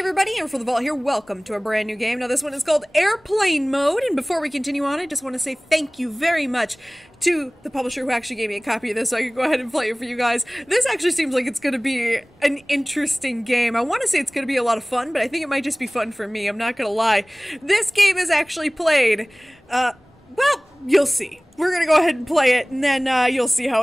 everybody, Amber from the vault here, welcome to a brand new game. Now this one is called Airplane Mode, and before we continue on, I just want to say thank you very much to the publisher who actually gave me a copy of this so I could go ahead and play it for you guys. This actually seems like it's going to be an interesting game. I want to say it's going to be a lot of fun, but I think it might just be fun for me, I'm not going to lie. This game is actually played, uh, well, you'll see. We're going to go ahead and play it, and then uh, you'll see how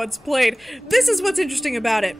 it's played. This is what's interesting about it.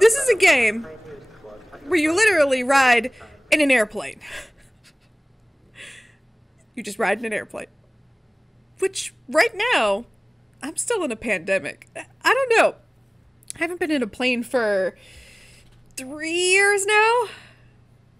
This is a game where you literally ride in an airplane. you just ride in an airplane. Which, right now, I'm still in a pandemic. I don't know. I haven't been in a plane for three years now.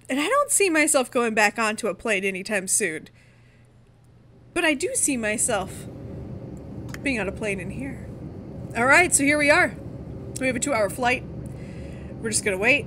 And I don't see myself going back onto a plane anytime soon. But I do see myself being on a plane in here. Alright, so here we are. We have a two hour flight. We're just gonna wait.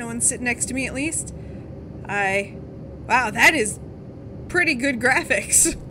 No one's sitting next to me at least. I... Wow, that is pretty good graphics.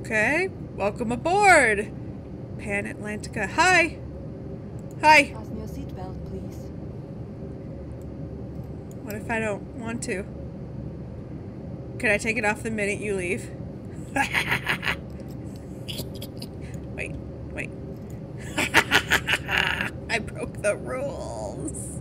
Okay, welcome aboard. Pan Atlantica. Hi. Hi. Fasten your seatbelt, please. What if I don't want to? Can I take it off the minute you leave? wait, wait. The rules.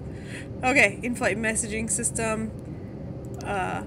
Okay, in-flight messaging system. Uh.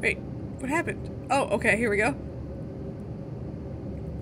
Wait, what happened? Oh, okay, here we go.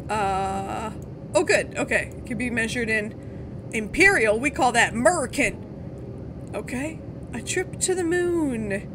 Uh. Oh, good. Okay, can be measured in imperial. We call that American. Okay, a trip to the moon.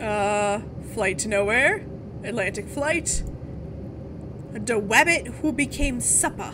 Uh, flight to nowhere. Atlantic flight. A Dewabbit who became supper.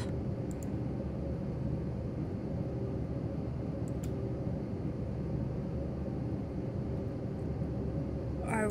Are,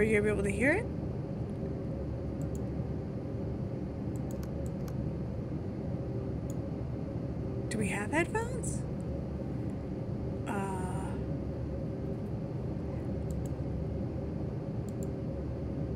are we gonna be able to hear it? Do we have headphones? Uh,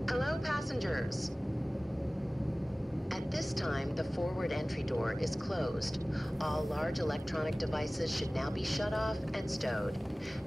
Hello, passengers. At this time, the forward entry door is closed. All large electronic devices should now be shut off and stowed.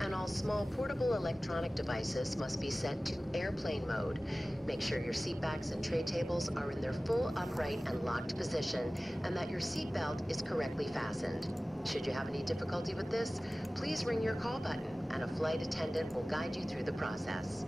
And all small portable electronic devices must be set to airplane mode. Make sure your seat backs and tray tables are in their full upright and locked position, and that your seat belt is correctly fastened. Should you have any difficulty with this, please ring your call button, and a flight attendant will guide you through the process.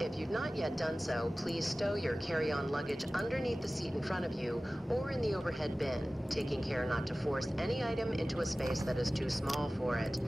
If you've not yet done so, please stow your carry-on luggage underneath the seat in front of you or in the overhead bin, taking care not to force any item into a space that is too small for it.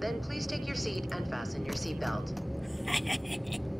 Then please take your seat and fasten your seatbelt.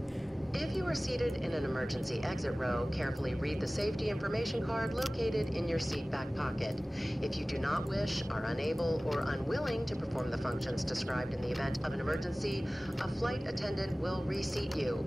If you are seated in an emergency exit row, carefully read the safety information card located in your seat back pocket. If you do not wish, are unable, or unwilling to perform the functions described in the event of an emergency, a flight attendant will reseat you.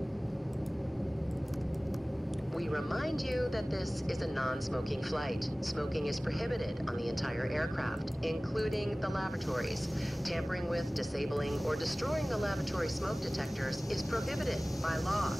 We remind you that this is a non-smoking flight. Smoking is prohibited on the entire aircraft, including the lavatories. Tampering with, disabling, or destroying the lavatory smoke detectors is prohibited by law.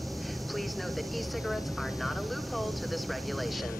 Please note that e-cigarettes are not a loophole to this regulation.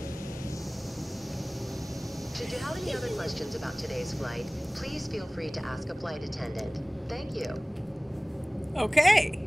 Should you have any other questions about today's flight, please feel free to ask a flight attendant. Thank you. okay.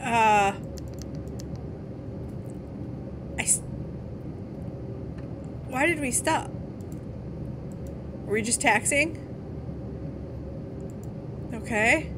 Uh. I. s- Why did we stop? Were we just taxing? Okay.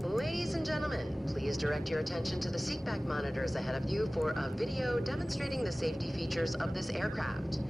Ladies and gentlemen, please direct your attention to the seatback monitors ahead of you for a video demonstrating the safety features of this aircraft.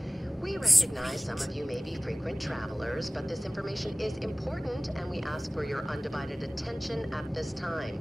We recognize some of you may be frequent travelers, but this information is important and we ask for your undivided attention at this time.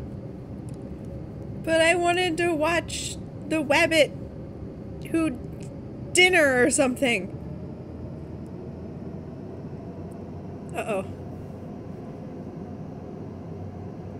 But I wanted to watch the Wabbit who dinner or something. Uh oh.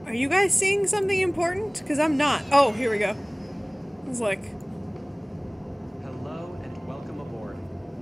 Are you guys seeing something important? Because I'm not. Oh, here we go. I was like, Hello and welcome aboard.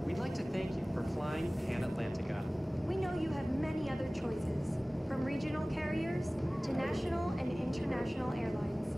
We'd like to thank you for flying Pan Atlantica. We know you have many other choices, from regional carriers to national and international airlines.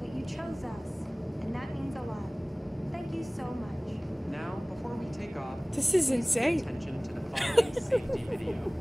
But you chose us, and that means a lot. Thank you so much. Now, before we take off, this is pay insane. attention to the following safety video.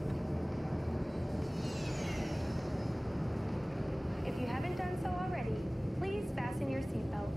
If you haven't done so already, please fasten your seatbelt.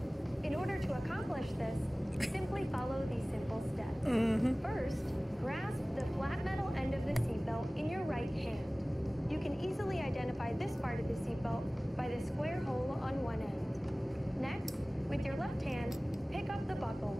In order to accomplish this, simply follow these simple steps. Mm-hmm. First, grasp the flat metal end of the seatbelt in your right hand. You can easily identify this part of the seatbelt by the square hole on one end. Next, with your left hand, pick up the buckle,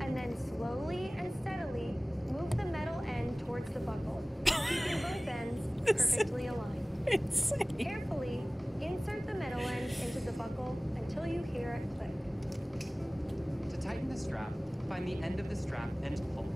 and then slowly and steadily move the metal end towards the buckle, keeping both ends perfectly aligned. Insane. Carefully insert the metal end into the buckle until you hear it click. To tighten the strap, find the end of the strap and pull.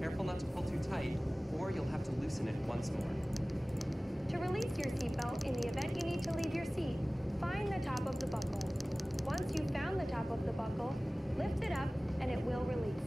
Careful not to pull too tight, or you'll have to loosen it once more. To release your seatbelt in the event you need to leave your seat, find the top of the buckle. Once you've found the top of the buckle, lift it up and it will release.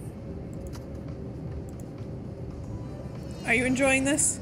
Are you enjoying this?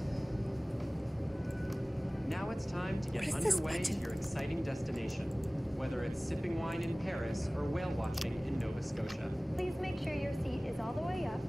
Now it's time to get What is this underway to your exciting destination, whether it's sipping wine in Paris or whale watching in Nova Scotia. Please make sure your seat is all the way up,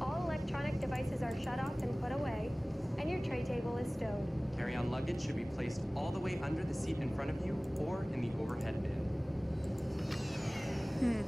all electronic devices are shut off and put away, and your tray table is stowed. Carry-on luggage should be placed all the way under the seat in front of you or in the overhead bin. Hmm.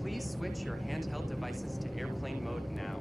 Please switch your handheld devices to airplane mode now.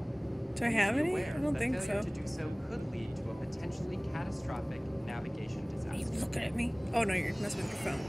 Do I have any? I don't think failure so. to do so could lead to a potentially catastrophic navigation Are you disaster. looking at me? Oh no, you're messing with your phone.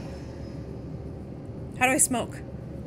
How do I smoke?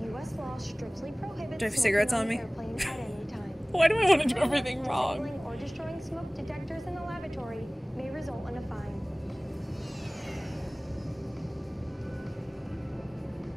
U.S. law strictly prohibits Do I have cigarettes on on me? airplane at any time. Why do I want to do everything wrong? Or destroying smoke detectors in the lavatory may result in a fine.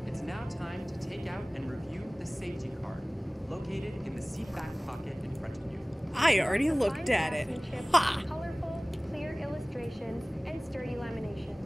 It's now time to take out and review the safety card, located in the seat back pocket in front of you. I already The looked at it. craftsmanship, Ha! Colorful, clear illustrations, and sturdy laminations.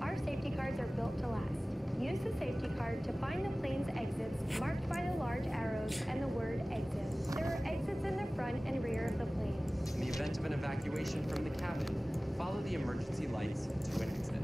Our safety cards are built to last. Use the safety card to find the plane's exits marked by the large arrows and the word exit. There are exits in the front and rear of the plane. In the event of an evacuation from the cabin, follow the emergency lights to an exit.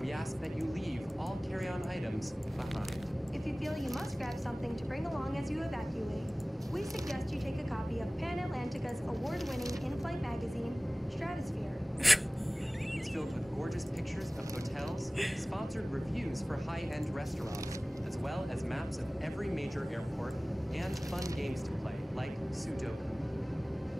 We ask that you leave all carry-on items behind. If you feel you must grab something to bring along as you evacuate, we suggest you take a copy of Pan Atlantica's award-winning in-flight magazine, Stratosphere. It's filled with gorgeous pictures of hotels, sponsored reviews for high-end restaurants, as well as maps of every major airport and fun games to play, like Sudoku.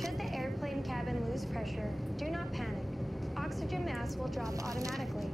Should the airplane cabin lose pressure, do not panic. Oxygen masks will drop automatically.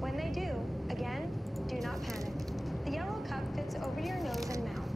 When they do, again, do not panic. The yellow cup fits over your nose and mouth,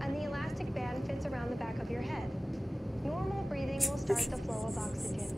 and the elastic band fits around the back of your head. Normal breathing will start the flow of oxygen.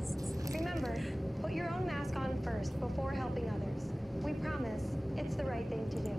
Remember, put your own mask on first before helping others. We promise it's the right thing to do.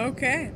Okay.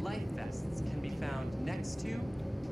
Life vests can be found next to,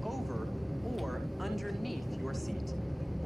over, or underneath your seat,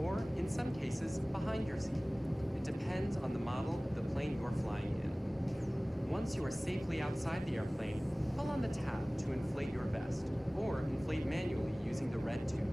or in some cases, behind your seat. It depends on the model of the plane you're flying in. Once you are safely outside the airplane, pull on the tab to inflate your vest, or inflate manually using the red tube.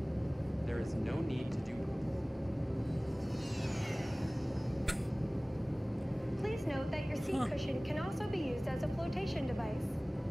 There is no need to do both. Please note that your seat Huh. cushion can also be used as a flotation device.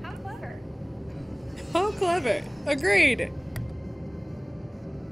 How clever! How clever. Agreed.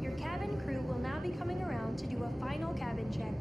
Your cabin crew will now be coming around to do a final cabin check.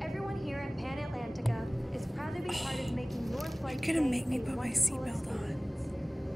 Everyone here at Pan Atlantica is proud to be part of making your flight You're gonna today make me a put my wonderful seatbelt on. experience.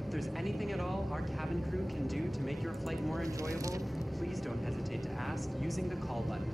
If there's anything at all our cabin crew can do to make your flight more enjoyable, please don't hesitate to ask using the call button.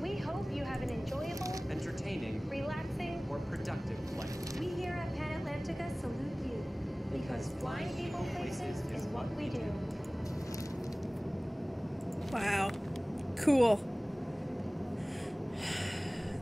We hope you have an enjoyable, Entertaining relaxing. or productive flight. We here at Pan Atlantica salute you because flying people places is what we do. Wow. Cool.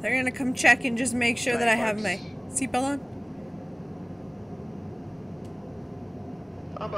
They're gonna come check and just make sure that I have my seatbelt on.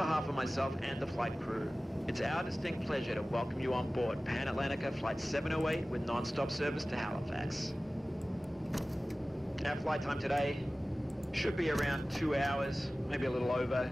Behalf of myself and the flight crew, it's our distinct pleasure to welcome you on board Pan Atlantica Flight 708 with non-stop service to Halifax. Our flight time today should be around two hours, maybe a little over.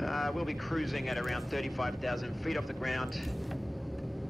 Uh, we'll be cruising at around 35,000 feet off the ground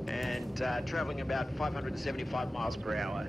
and uh, traveling about 575 miles per hour.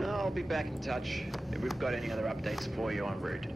I'll be back in touch if we've got any other updates for you en route.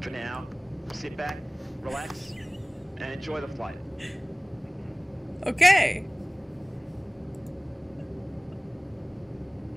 For now, sit back, relax, and enjoy the flight. Okay.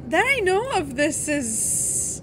That I know of this is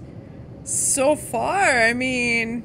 so far. I mean,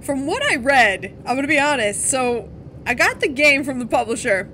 from what I read, I'm gonna be honest. So I got the game from the publisher,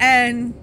and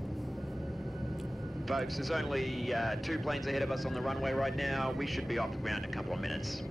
Folks, there's only uh, two planes ahead of us on the runway right now. We should be off the ground in a couple of minutes.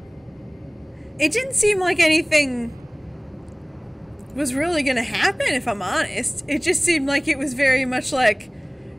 It didn't seem like anything was really gonna happen. If I'm honest, it just seemed like it was very much like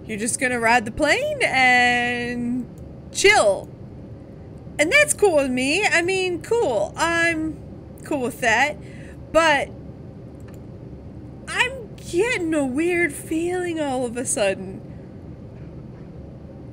you're just gonna ride the plane and chill. And that's cool with me. I mean, cool. I'm cool with that. But I'm getting a weird feeling all of a sudden.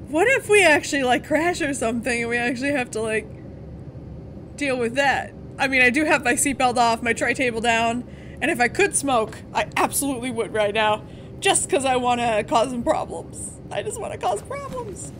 What if we actually like crash or something and we actually have to like deal with that? I mean, I do have my seatbelt off, my tray table down, and if I could smoke, I absolutely would right now. Just because I want to cause some problems. I just want to cause problems.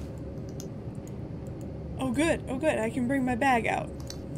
Oh, good. Oh, good. I can bring my bag out.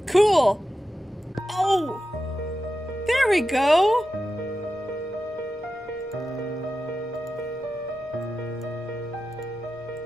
Cool. Oh. There we go.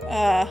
Uh.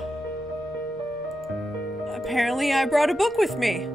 Apparently, I brought a book with me.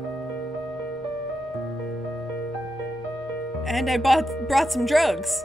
And I bought brought some drugs.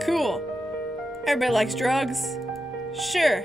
Cool. Everybody likes drugs. Sure.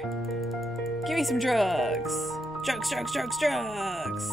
Give me some drugs. Drugs, drugs, drugs, drugs.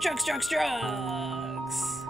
Drugs, drugs, drugs.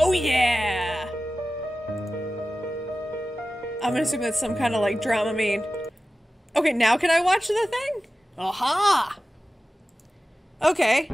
Oh yeah! I'm gonna assume that's some kind of like Dramamine. Okay, now can I watch the thing? Aha! Okay.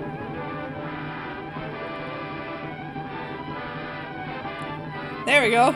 There we go.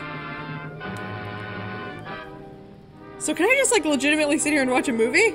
So can I just like legitimately sit here and watch a movie?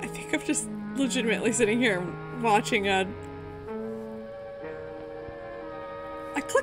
I think I'm just legitimately sitting here watching a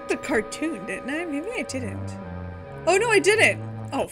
The cartoon, didn't I? Maybe I didn't. Oh, no, I didn't. Oh,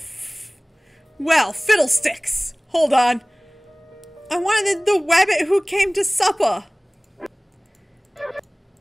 well, fiddlesticks. Hold on. I wanted the wabbit who came to supper.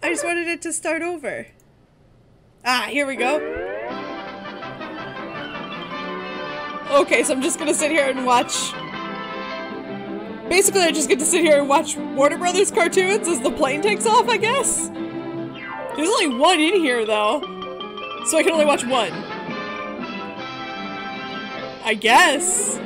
I just wanted it to start over. Ah, here we go. Okay, so I'm just gonna sit here and watch. Basically, I just get to sit here and watch Warner Brothers cartoons as the plane takes off, I guess. There's only one in here, though. So I can only watch one. I guess.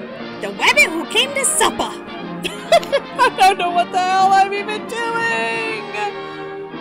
The wabbit who came to supper. I don't know what the hell I'm even doing.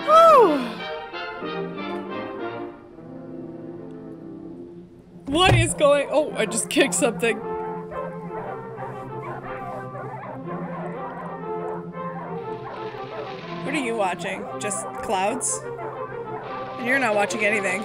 Whew. What is going? Oh, I just kicked something. What are you watching? Just clouds? And you're not watching anything.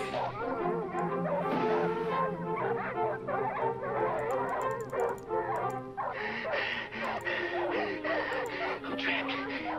I'm trapped.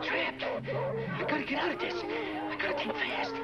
Trapped. I gotta get out of this. I gotta think fast.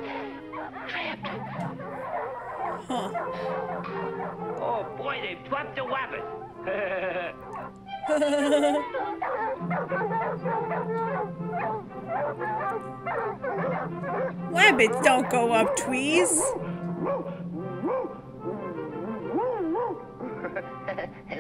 Trapped. Huh. Oh boy, they've dropped the wabbit. Wabbits don't go up trees.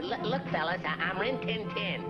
look, look, fellas, I- I'm Rin Tin Tin.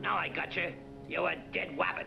Now I got you. You're a dead wabbit.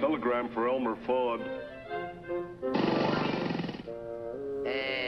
Telegram for Elmer Fudd. Uh,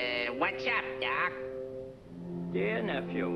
what's up, Doc? Dear nephew,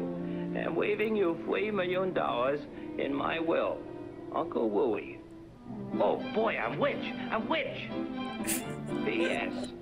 I'm waiving you three million dollars in my will. Uncle Wooey. Oh boy, I'm rich. I'm rich. P.S.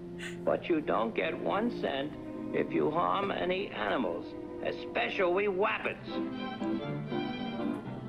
But you don't get one cent if you harm any animals, especially wabbits.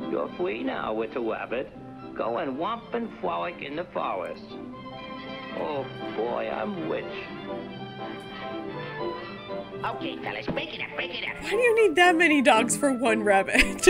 You're free now with the wabbit. Go and womp and frolic in the forest. Oh boy, I'm rich. Okay, fellas, break it up, break it up. Why do you need that many dogs for one rabbit?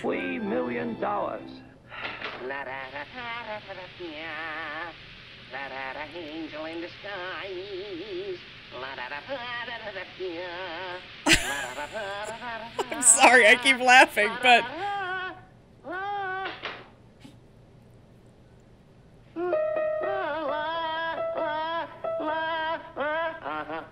Three million dollars. La da da da da da da La da da angel in disguise. La da da da da da da La da da da da da I'm sorry, I keep laughing, but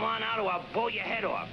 Come on out or I'll blow your head off.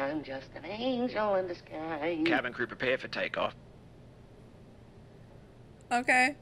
I'm just an angel in the sky. Cabin crew prepare for takeoff. okay.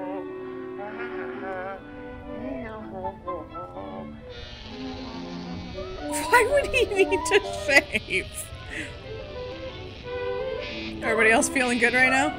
Why would he need to shave? Everybody else feeling good right now?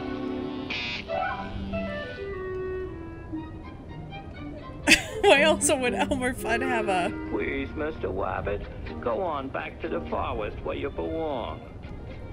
Why also would Elmer Fudd have a Please, Mr. Wabbit, go on back to the forest where you belong.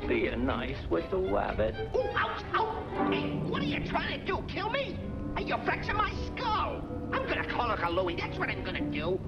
Be a nice little wabbit. Ooh, ouch, ow! Hey, what are you trying to do? Kill me? Hey, you're fracturing my skull! I'm gonna call Uncle Louie, that's what I'm gonna do.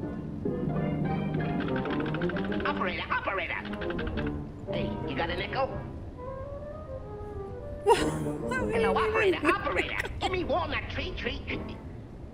Operator, operator! Hey, you got a nickel? Hello, operator, operator! Give me walnut tree, tree.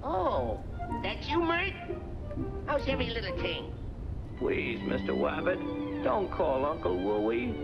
Oh, that's you, Mert? How's every little thing? Please, Mr. Wabbit, don't call Uncle Louie.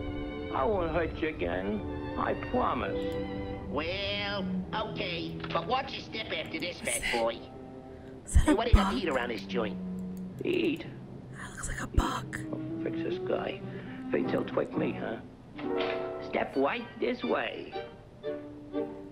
I won't hurt you again. I promise. Well, okay, but watch your step after this, fat boy. Is that Hey, a what do you got to eat around this joint? Eat. Ah, that looks like a bug. Fix this guy. Think he'll twig me, huh? Step right this way.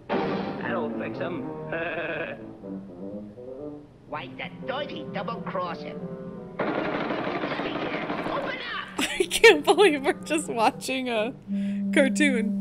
That'll fix him. Why, that dirty double crosser. Let. Open up! I can't believe we're just watching a cartoon.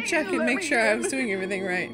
To check and make sure I was doing everything right.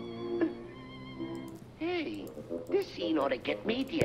Hey, this scene ought to get me the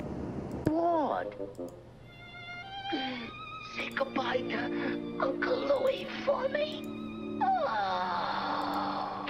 award. Say goodbye to Uncle Louie for me. Oh.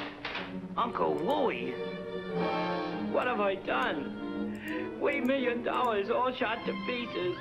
Uncle Louie? What have I done? We million dollars all shot to pieces.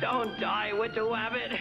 Don't die with the rabbit.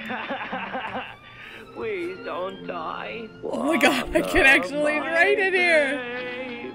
Please don't die. Oh my god, I can actually write it here.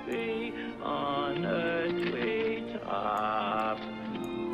Baby on a treetop.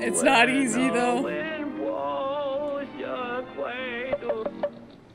It's not easy the though. wind blows your.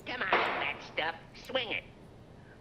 Come on, that stuff. Swing it.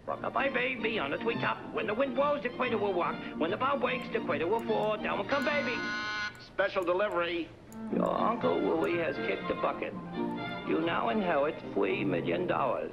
Rock-a-bye, baby, on the treetop. When the wind blows, the cradle will rock. When the bow breaks, the cradle will fall. Down will come baby. Special delivery. Your Uncle Louie has kicked the bucket. You now inherit three million dollars.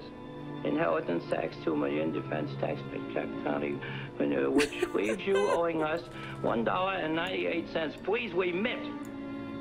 Inheritance tax, two million, defense tax, check county, which leaves you owing us one dollar and ninety-eight cents. Please remit.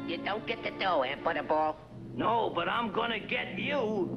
You don't get the dough, eh, Butterball? No, but I'm gonna get you.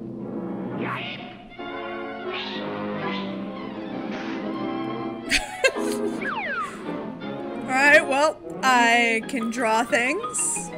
Yipe! Alright, well, I can draw things.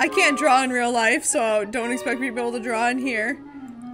I can't draw in real life, so don't expect me to be able to draw in here.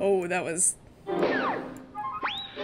Oh, that was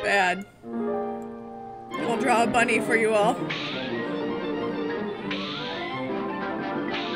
bad. I'll draw a bunny for you all.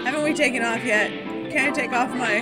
Haven't we taken off yet? Can I take off my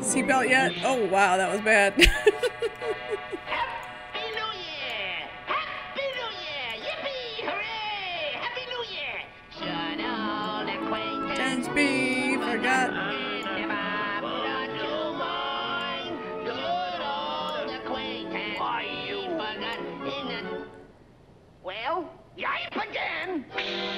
seatbelt yet? Oh, wow, that was bad.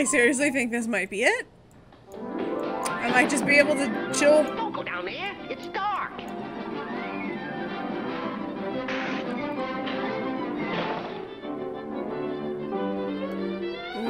I seriously think this might be it. I might just be able to chill. Don't go down there. It's dark.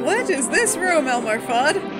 What is this room, Elmer Fudd?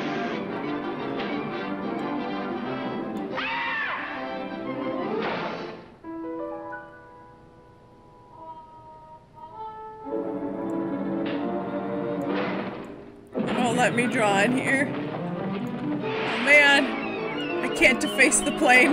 Let me draw in here. Oh man, I can't deface the plane.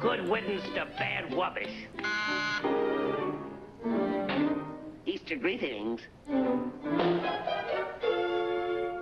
Good riddance to bad rubbish. Easter greetings.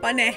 Bunny.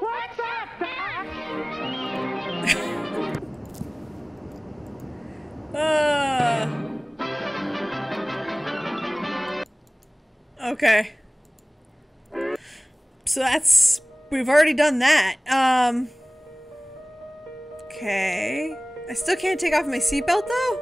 What's up, Okay. So that's we've already done that. Um Okay. I still can't take off my seatbelt though?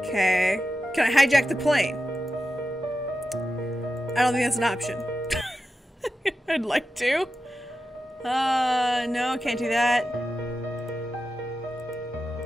Okay. Can I hijack the plane? I don't think that's an option. I'd like to. Uh, no, can't do that.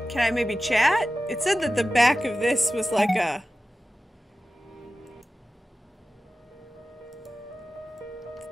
Can I maybe chat? It said that the back of this was like a...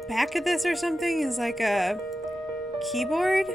The back of this or something is like a keyboard?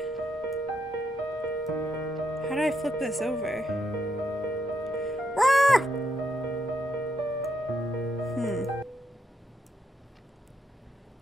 How do I flip this over? Hmm.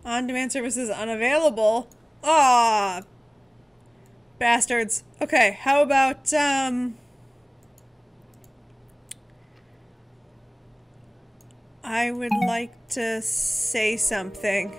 On-demand services unavailable. Ah, bastards. Okay, how about um? I would like to say something.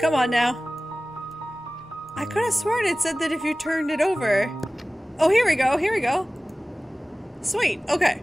Come on now. I could have sworn it said that if you turned it over. Oh, here we go. Here we go. Sweet. Okay.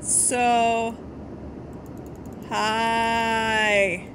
So. Hi.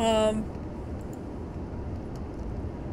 Um.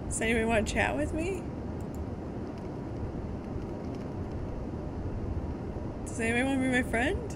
Does anybody want to chat with me? Does anybody want to be my friend?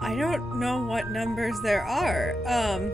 I don't know what numbers there are. Um.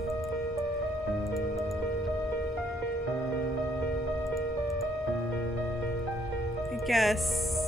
I guess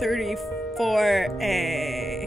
34A.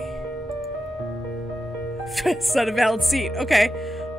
it's not a valid seat. Okay.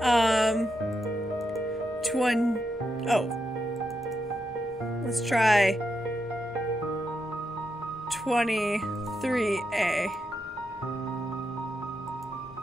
Um. Twen. Oh. Let's try 23A.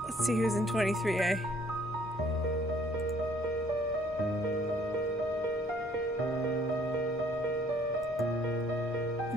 Let's see who's in 23A.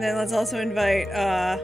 Then let's also invite uh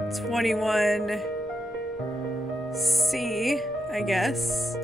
21C, I guess.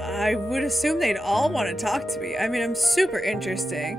I would assume they'd all want to talk to me. I mean, I'm super interesting.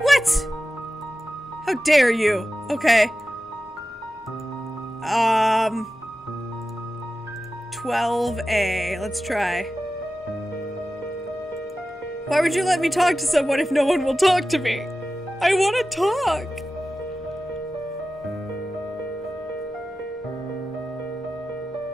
What? How dare you? Okay. Um 12A. Let's try. Why would you let me talk to someone if no one will talk to me? I want to talk.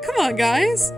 Come on, guys.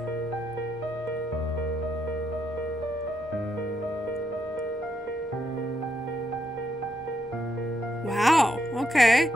Wow, okay.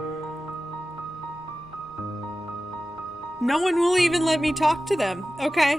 No one will even let me talk to them. Okay.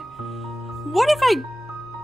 What if I.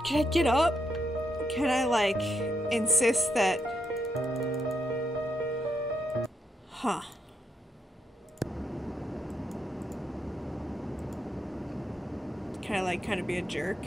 Can I get up? Can I, like, insist that. Huh. Can I, like, kind of be a jerk?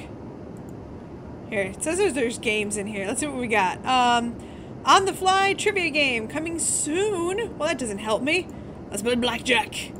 Here, it says there's, there's games in here. Let's see what we got. Um, on the fly trivia game coming soon. Well, that doesn't help me. Let's play blackjack.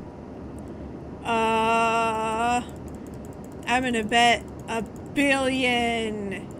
Uh, I'm gonna bet a billion.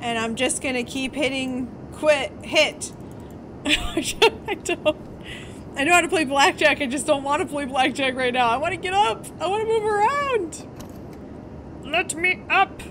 And I'm just gonna keep hitting quit hit. I don't I know how to play blackjack, I just don't want to play blackjack right now. I want to get up. I want to move around. Let me up.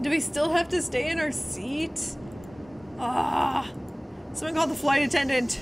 Do we still have to stay in our seat? Ah. Someone called the flight attendant.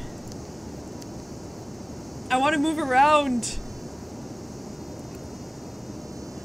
I want to move around.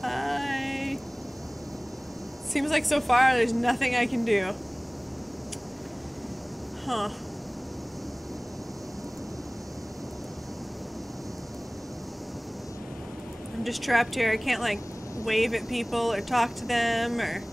Hi. Seems like so far there's nothing I can do. Huh. I'm just trapped here. I can't like wave at people or talk to them or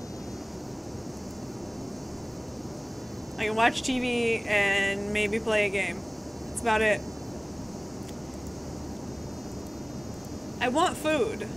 I can watch TV and maybe play a game. That's about it. I want food.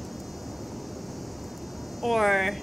Or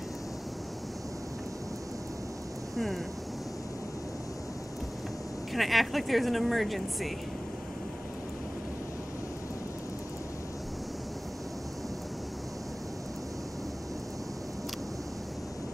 Hmm. Can I act like there's an emergency?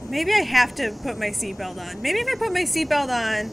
Maybe I have to put my seatbelt on. Maybe if I put my seatbelt on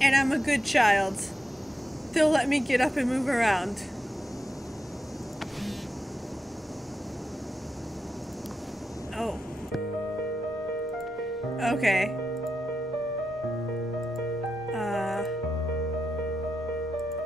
and I'm a good child, they'll let me get up and move around. Okay. Uh.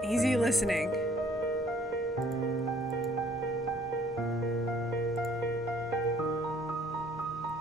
Easy listening.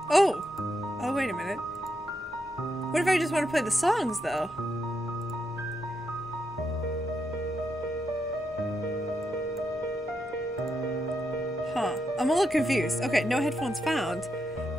Oh! Oh, wait a minute. What if I just want to play the songs, though? Huh. I'm a little confused. Okay, no headphones found.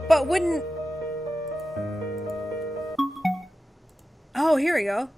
But wouldn't... here we go.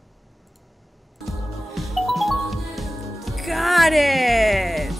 Got it!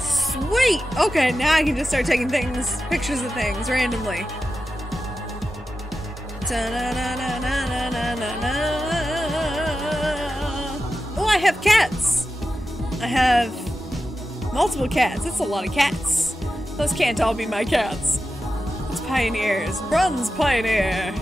Sweet! Okay, now I can just start taking things, pictures of things randomly. Oh, I have cats! I have multiple cats. That's a lot of cats. Those can't all be my cats. It's pioneers. Bronze pioneer!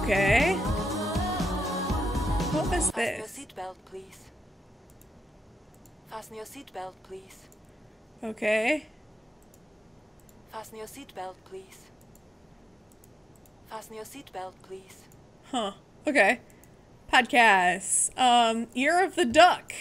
Okay. What was Fasten your seatbelt, please. Fasten your seatbelt, please. Okay. Fasten your seatbelt, please. Fasten your seatbelt, please. Huh. Okay. Podcasts. Um, Ear of the Duck.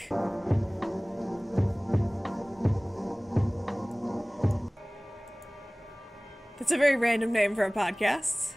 That's a very random name for a podcast.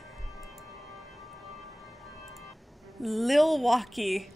Lil Walkie.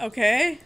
Okay.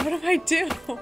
What do I do?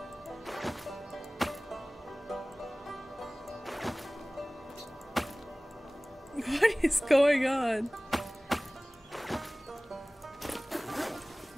What is going on?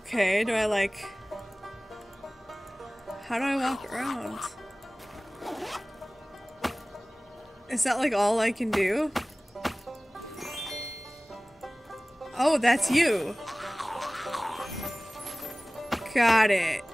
Okay, do I like... How do I walk around? Is that like all I can do? Oh, that's you. Got it.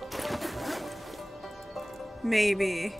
Maybe.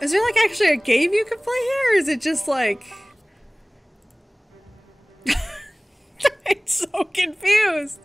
Is there like actually a game you can play here? Or is it just like... I'm so confused.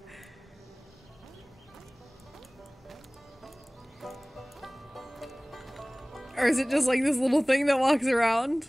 Or is it just like this little thing that walks around?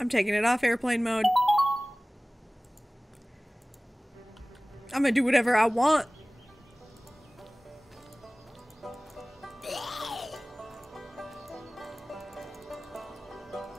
I'm taking it off airplane mode. I'm gonna do whatever I want.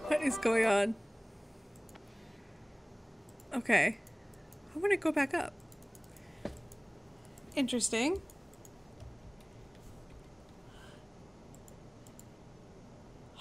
What is going on? Okay. I want to go back up. Interesting.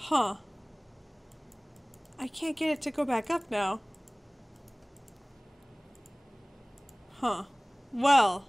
Huh. I can't get it to go back up now. Huh. Well.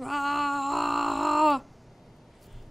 Ah!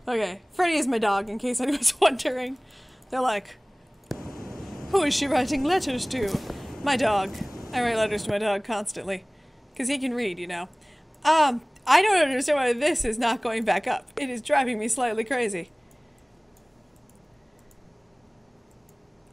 Okay, Freddy is my dog, in case anyone's wondering. They're like, Who is she writing letters to? My dog. I write letters to my dog constantly. Because he can read, you know. Um, I don't understand why this is not going back up. It is driving me slightly crazy.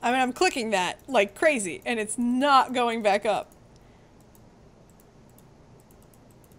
I mean, I'm clicking that like crazy, and it's not going back up.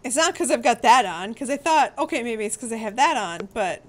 It's not because I've got that on, because I thought, okay, maybe it's because I have that on, but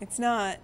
it's not.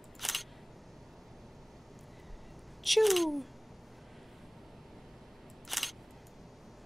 Choo!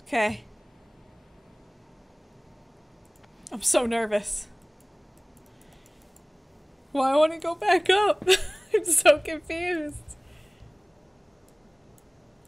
Okay. I'm so nervous. Why i want to go back up? I'm so confused.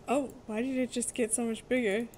Oh, why did it just get so much bigger?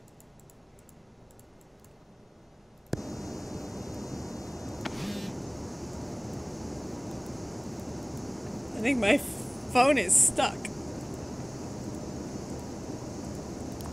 I think my phone is stuck.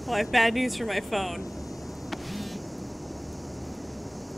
Well, I have bad news for my phone.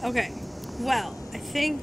Okay, well, I think...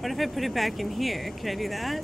What if I put it back in here? Can I do that?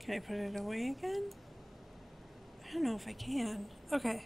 Can I put it away again? I don't know if I can. Okay.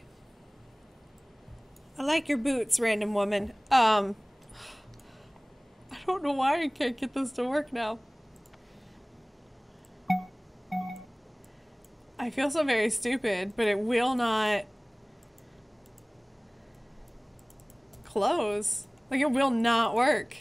I like your boots, random woman. Um, I don't know why I can't get this to work now. I feel so very stupid, but it will not close. Like, it will not work.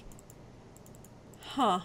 Huh.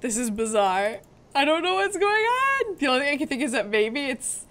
This is bizarre. I don't know what's going on. The only thing I can think is that maybe it's,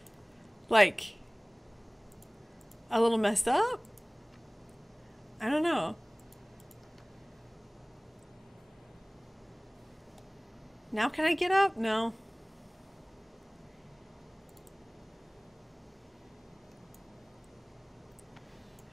like, a little messed up? I don't know. Now can I get up? No.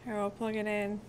Here, I'll plug it in.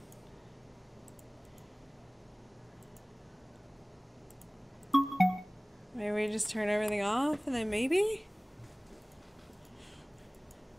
Maybe we just turn everything off and then maybe?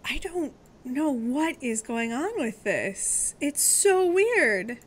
I don't know what is going on with this. It's so weird.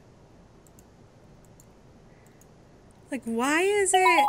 Like, why is it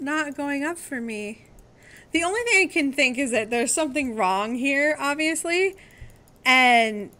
not going up for me? The only thing I can think is that there's something wrong here, obviously. And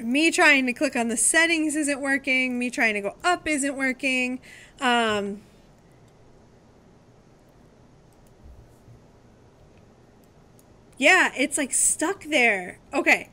me trying to click on the settings isn't working. Me trying to go up isn't working. Um, yeah, it's like stuck there. Okay.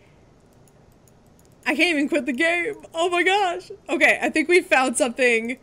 I can't even quit the game. Oh my gosh. Okay, I think we found something.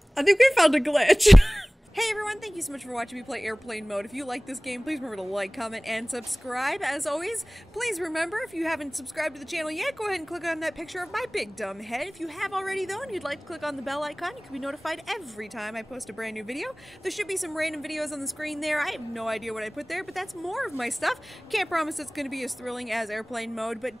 I think we found a glitch. Hey everyone, thank you so much for watching me play Airplane Mode. If you like this game, please remember to like, comment, and subscribe. As always, please remember, if you haven't subscribed to the channel yet, go ahead and click on that picture of my big dumb head. If you have already though, and you'd like to click on the bell icon, you can be notified every time I post a brand new video. There should be some random videos on the screen there. I have no idea what I put there, but that's more of my stuff. Can't promise it's going to be as thrilling as Airplane Mode, but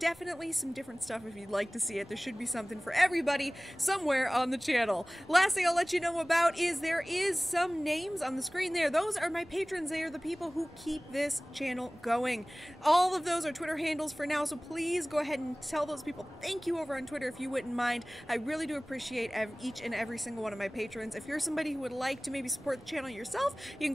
definitely some different stuff if you'd like to see it. There should be something for everybody somewhere on the channel. Last thing I'll let you know about is there is some names on the screen there. Those are my patrons. They are the people who keep this channel going. All of those are Twitter handles for now, so please go ahead and tell those people thank you over on Twitter if you wouldn't mind. I really do appreciate each and every single one of my patrons. If you're somebody who would like to maybe support the channel yourself, you can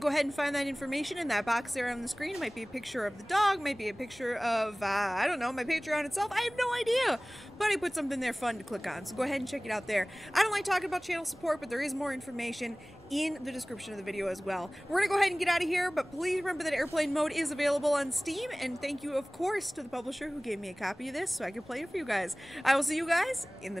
go ahead and find that information in that box there on the screen. It might be a picture of the dog, might be a picture of, uh, I don't know, my Patreon itself. I have no idea, but I put something there fun to click on, so go ahead and check it out there. I don't like talking about channel support, but there is more information in the description of the video as well. We're to go ahead and get out of here, but please remember that airplane mode is available on Steam, and thank you, of course, to the publisher who gave me a copy of this so I can play it for you guys. I will see you guys in the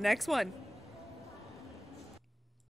next one.